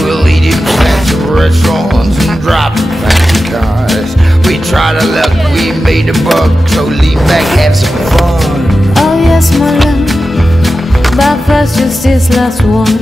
We'll eat you fancy restaurants and drive fancy cars. We tried our luck, we made a buck, so lean back, have some fun. Oh yes, my love, but first just this last one.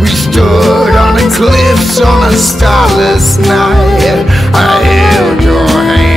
We stood on the cliffs on a starless night. I held your hand.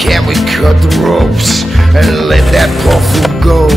Can't we cut the ropes and let that fool go?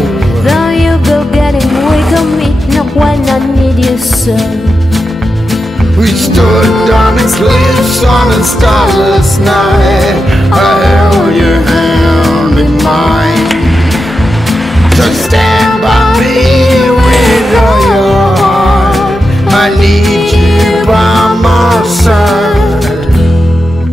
Don't you go getting weak on me, not when I need you so. We stood on the cliffs on a starless night. I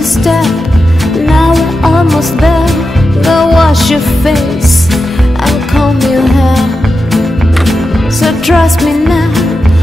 Step, now we're almost there. Go wash your face and comb your hair. So trust me now,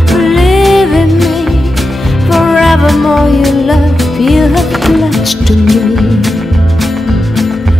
believe in me. Forevermore, you love you have pledged to me.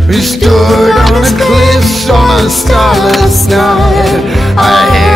We stood on the cliffs on a starless night. I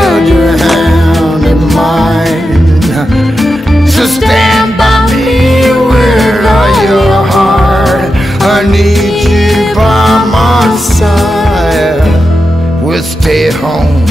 We'll home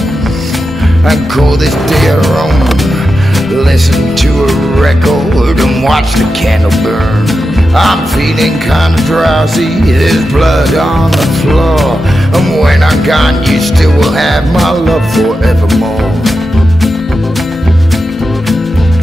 and call this day our own. Listen to a record and watch the candle burn. I'm feeling kinda drowsy, there's blood on the floor. And when I'm gone, you still will have my love forevermore.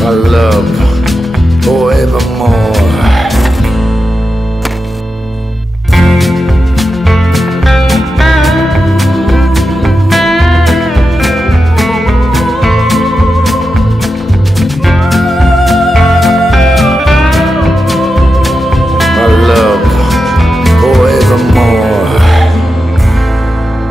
My love forevermore.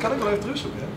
Kan ik wel even terugzoeken, hè?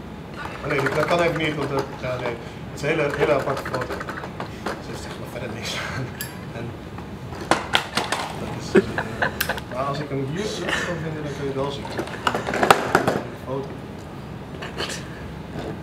Maar nee, dat kan even niet, want dat, nee, het is een hele, hele aparte foto. Dus er is nog verder niks aan. En dat is, eh, maar als ik hem hier terug kan vinden, dan kun je wel zien.